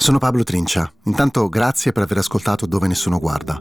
Sono Pablo Trincia. Intanto grazie per aver ascoltato Dove Nessuno Guarda.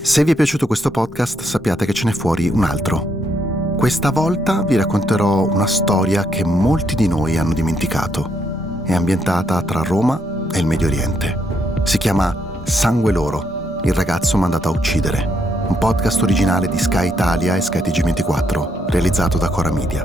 Se vi è piaciuto questo podcast sappiate che ce n'è fuori un altro. Questa volta vi racconterò una storia che molti di noi hanno dimenticato. È ambientata tra Roma e il Medio Oriente. Si chiama Sangue Loro, il ragazzo mandato a uccidere. Un podcast originale di Sky Italia e Sky TG24, realizzato da Cora Media.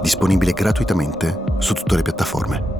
Disponibile gratuitamente su tutte le piattaforme.